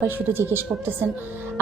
সবাই শুধু জিজ্ঞেস করতেছেন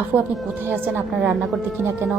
আপু আপনি কোথায় আছেন? আপনার রান্নাঘর দেখি না কেন?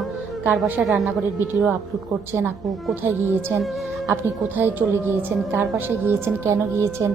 কার বাসার রান্নাঘরের ভিডিও আপলোড করছেন? আপু কোথায় গিয়েছেন? আপনি কোথায় চলে গিয়েছেন? কার বাসায় গিয়েছেন? কেন গিয়েছেন?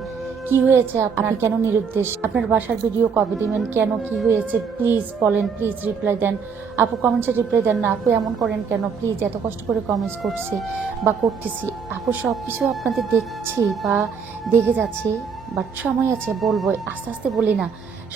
কি হয়েছে? আপনার কেন নিরুদ্দেশ? আপনার বাসার ভিডিও কবে দিবেন? কেন কি হয়েছে? প্লিজ বলেন প্লিজ রিপ্লাই দেন। আপু কমেন্টসে রিপ্লাই দেন না। আপু এমন করেন কেন? প্লিজ এত কষ্ট করে কমেন্টস করছে বা করতেছি। আপু সব কিছু আপনাদের দেখছি বা দেখে যাচ্ছি। বাট সময় আছে বলব আস্তে আস্তে বলি না।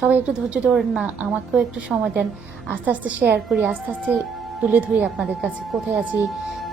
সবাই একটু ধৈর্য ধরেন না, আমাকেও একটু সময় দেন। আস্তে আস্তে শেয়ার করি, আস্তে আস্তে তুলে ধরি আপনাদের কাছে, কোথায় আছি,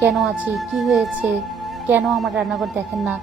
কেন আছি, কি হয়েছে, কেন আমার রান্নাঘর দেখেন না,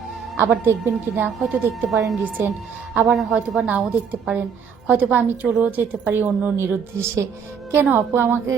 আবার দেখবেন কি না হয়তো দেখতে পারেন রিসেন্ট আবার হয়তো বা নাও দেখতে পারেন। হয়তো বা আমি চলেও যেতে পারি অন্য নিরুদ্দেশে। কেন আপু, আমাকে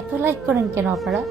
এত লাইক করেন কেন আপনারা?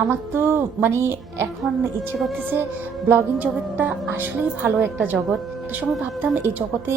আমার তো মানে এখন ইচ্ছে করতেছে ব্লগিং জগৎটা আসলেই ভালো একটা জগৎ। একটা সময় ভাবতাম এই জগতে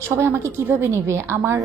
সবাই আমাকে কীভাবে নেবে? আমার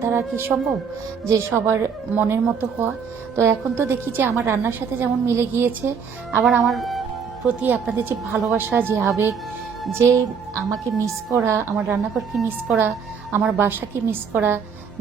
দ্বারা কি সম্ভব? যে সবার মনের মতো হওয়া। তো এখন তো দেখি যে আমার রান্নার সাথে যেমন মিলে গিয়েছে, আবার আমার প্রতি আপনাদের যে ভালোবাসা, যে আবেগ যে আমাকে মিস করা, আমার রান্নাঘরকে মিস করা, আমার বাসাকে মিস করা,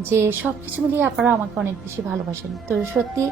যে সব কিছু মিলিয়ে আপনারা আমাকে অনেক বেশি ভালোবাসেন। তো সত্যি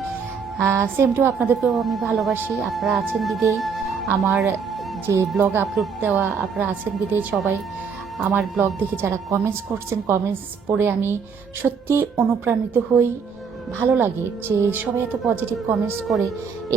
সেম টু আপনাদেরকেও আমি ভালোবাসি। আপনারা আছেন বিদেই আমার যে ব্লগ আপলোড দেওয়া, আপনারা আছেন বিদেই সবাই। আমার ব্লগ দেখে যারা কমেন্টস করছেন কমেন্টস পড়ে আমি সত্যি অনুপ্রাণিত হই। ভালো লাগে যে সবাই এত পজিটিভ কমেন্টস করে।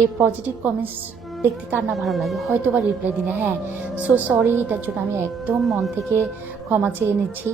এই পজিটিভ কমেন্টস দেখতে কার না ভালো লাগে। হয়তো বা রিপ্লাই দিনে হ্যাঁ সো সরি এটার জন্য আমি একদম মন থেকে ক্ষমা চেয়ে নিচ্ছি।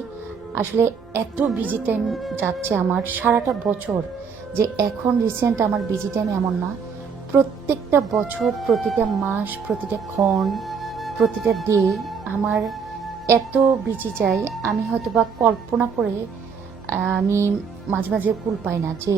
আসলে এত বিজি টাইম যাচ্ছে আমার, সারাটা বছর যে এখন রিসেন্ট আমার বিজি টাইম এমন না। প্রত্যেকটা বছর, প্রতিটা মাস, প্রতিটা ক্ষণ, প্রতিটা ডে আমার এত বিজি চাই আমি হয়তো বা কল্পনা করে আমি মাঝে মাঝে কুল পাই না যে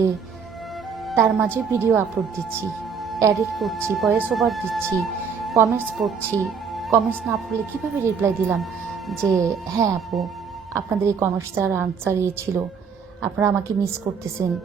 তার মাঝে ভিডিও আপলোড দিচ্ছি। এডিট করছি ভয়েস ওভার দিচ্ছি কমেন্টস পড়ছি কমেন্টস না পড়লে কীভাবে রিপ্লাই দিলাম? যে হ্যাঁ আপু, আপনাদের এই কমেন্টসটার আনসার ইয়ে ছিল। আপনারা আমাকে মিস করতেছেন।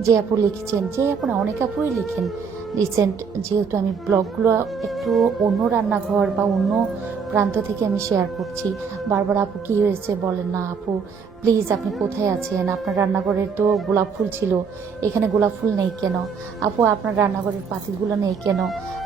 যে আপু লিখেছেন, যে আপু না, অনেক আপুই লিখেন। রিসেন্ট যেহেতু আমি ব্লগগুলো একটু অন্য রান্নাঘর বা অন্য প্রান্ত থেকে আমি শেয়ার করছি। বারবার আপু কী হয়েছে বলেন না আপু। প্লিজ আপনি কোথায় আছেন? আপনার রান্নাঘরের তো গোলাপ ফুল ছিল। এখানে গোলাপ ফুল নেই কেন? আপু, আপনার রান্নাঘরের পাতিলগুলো নেই কেন?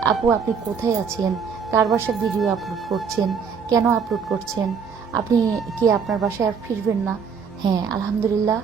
আপু, আপনি কোথায় আছেন? কার বাসায় ভিডিও আপলোড করছেন? কেন আপলোড করছেন? আপনি কি আপনার বাসায় আর ফিরবেন না? হ্যাঁ আলহামদুলিল্লাহ।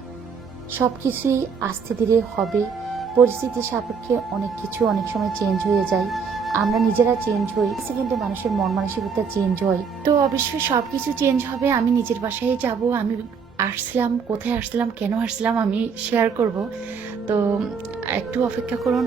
সব কিছুই আস্তে ধীরে হবে। পরিস্থিতি সাপেক্ষে অনেক কিছু অনেক সময় চেঞ্জ হয়ে যায়। আমরা নিজেরা চেঞ্জ হই সেকেন্ডে মানুষের মন মানসিকতা চেঞ্জ হয়। তো অবশ্যই সব কিছু চেঞ্জ হবে, আমি নিজের বাসায় যাব, আমি আসছিলাম কোথায় আসছিলাম কেন আসছিলাম আমি শেয়ার করব। তো একটু অপেক্ষা করুন,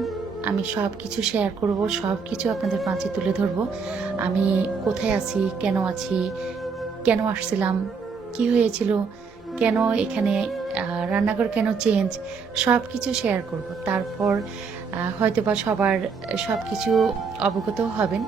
আমি সব কিছু শেয়ার করব সব কিছু আপনাদের মাঝে তুলে ধরবো। আমি কোথায় আছি, কেন আছি, কেন আসছিলাম, কি হয়েছিল কেন এখানে রান্নাঘর কেন চেঞ্জ সব কিছু শেয়ার করব। তারপর আহ, হয়তোবা সবার সব কিছু অবগত হবেন।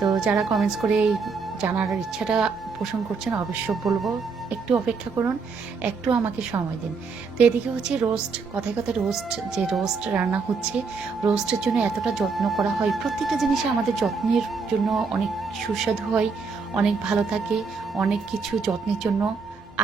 তো যারা কমেন্টস করে জানার ইচ্ছাটা পোষণ করছেন অবশ্য বলব একটু অপেক্ষা করুন একটু আমাকে সময় দিন। তো এদিকে হচ্ছে রোস্ট কথায় কথা রোস্ট যে রোস্ট রান্না হচ্ছে রোস্টের জন্য এতটা যত্ন করা হয়। প্রত্যেকটা জিনিসে আমাদের যত্নের জন্য অনেক সুস্বাদু হয় অনেক ভালো থাকে অনেক কিছু যত্নের জন্য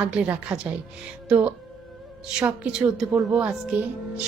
আগলে রাখা যায়। তো সব কিছুর উদ্দে বলব আজকে।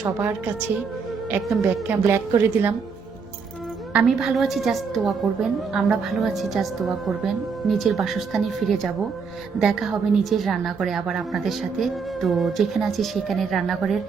সবার কাছে একদম ব্যাখ্যা ব্ল্যাক করে দিলাম। আমি ভালো আছি, জাস্ট দোয়া করবেন। আমরা ভালো আছি, জাস্ট দোয়া করবেন। নিজের বাসস্থানে ফিরে যাব। দেখা হবে নিজের রান্নাঘরে আবার আপনাদের সাথে। তো যেখানে আছি সেখানে রান্নাঘরের,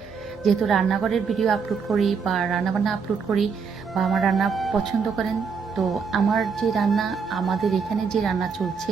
যেহেতু রান্নাঘরের ভিডিও আপলোড করি বা রান্নাবান্না আপলোড করি বা আমার রান্না পছন্দ করেন, তো আমার যে রান্না, আমাদের এখানে যে রান্না চলছে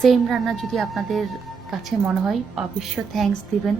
সেম রান্না যদি আপনাদের কাছে মনে হয় অবশ্য থ্যাংকস দিবেন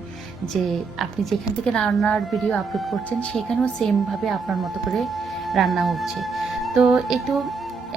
যে আপনি যেখান থেকে রান্নার ভিডিও আপলোড করছেন, সেখানেও সেমভাবে আপনার মতো করে রান্না হচ্ছে। তো একটু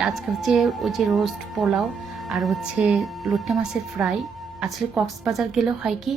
আজকে হচ্ছে ওই যে রোস্ট পোলাও আর হচ্ছে লোট্টা মাছের ফ্রাই আসলে কক্সবাজার গেলে হয় কি,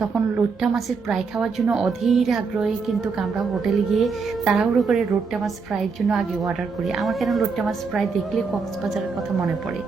তখন লোটটা মাছের ফ্রাই খাওয়ার জন্য অধীর আগ্রহে কিন্তু আমরা হোটেলে গিয়ে তাড়াহুড়ো করে লোট্টা মাছ ফ্রাইয়ের জন্য আগে অর্ডার করি। আমার কেন লোট্টা মাছ ফ্রাই দেখলে কক্সবাজারের কথা মনে পড়ে?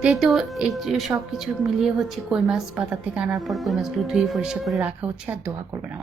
তো এই তো এই সব কিছু মিলিয়ে হচ্ছে কই মাছ পাতা থেকে আনার পর কই মাছগুলো ধুয়ে পরিষ্কার করে রাখা হচ্ছে আর দোয়া করবেন আমার